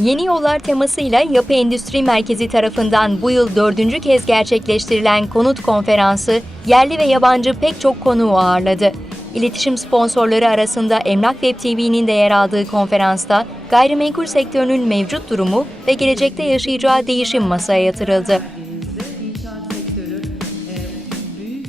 Yeni Yollar temasıyla Yapı Endüstri Merkezi tarafından bu yıl dördüncü kez gerçekleştirilen konut konferansı yerli ve yabancı pek çok konuğu ağırladı. İletişim sponsorları arasında Emlak Web TV'nin de yer aldığı konferansta gayrimenkul sektörünün mevcut durumu ve gelecekte yaşayacağı değişim masaya yatırıldı.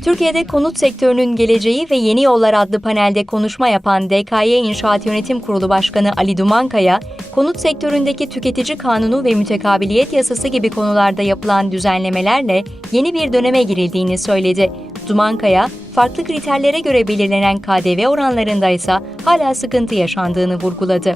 Türkiye'de konut sektörünün geleceği ve yeni yollar adlı panelde konuşma yapan DKY İnşaat Yönetim Kurulu Başkanı Ali Dumankaya, konut sektöründeki tüketici kanunu ve mütekabiliyet yasası gibi konularda yapılan düzenlemelerle yeni bir döneme girildiğini söyledi. Dumankaya, farklı kriterlere göre belirlenen KDV oranlarında ise hala sıkıntı yaşandığını vurguladı.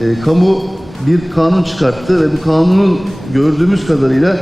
E, kamu bir kanun çıkarttı ve bu kanunun gördüğümüz kadarıyla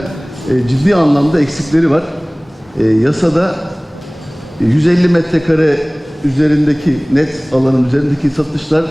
e, ciddi anlamda eksikleri var. E, yasada 150 metrekare üzerindeki net alanın üzerindeki satışlar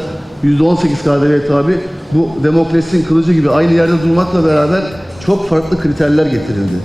%18 KDV tabi. Bu demokrasinin kılıcı gibi aynı yerde durmakla beraber çok farklı kriterler getirildi.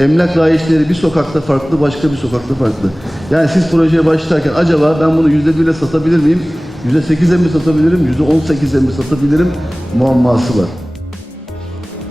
Emlak rayişleri bir sokakta farklı, başka bir sokakta farklı. Yani siz projeye başlarken acaba ben bunu yüzde birle satabilir miyim? Yüzde sekize mi satabilirim? Yüzde on sekize mi satabilirim? Muamması var.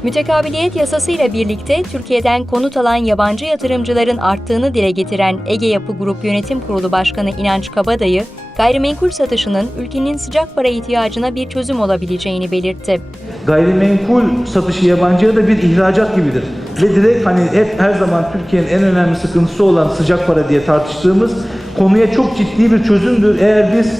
Mütekabiliyet yasası ile birlikte Türkiye'den konut alan yabancı yatırımcıların arttığını dile getiren Ege Yapı Grup Yönetim Kurulu Başkanı İnanç Kabadayı, gayrimenkul satışının ülkenin sıcak para ihtiyacına bir çözüm olabileceğini belirtti. gayrimenkul satışı yabancıya da bir ihracat gibidir. Ve direkt hani hep her zaman Türkiye'nin en önemli sıkıntısı olan sıcak para diye tartıştığımız konuya çok ciddi bir çözümdür. Eğer biz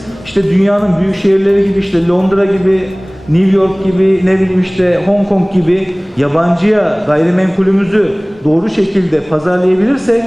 işte dünyanın büyük şehirleri gibi işte Londra gibi New York gibi ne bileyim işte Hong Kong gibi yabancıya gayrimenkulümüzü doğru şekilde pazarlayabilirsek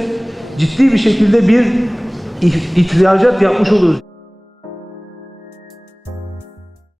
ciddi bir şekilde bir ihracat yapmış oluruz.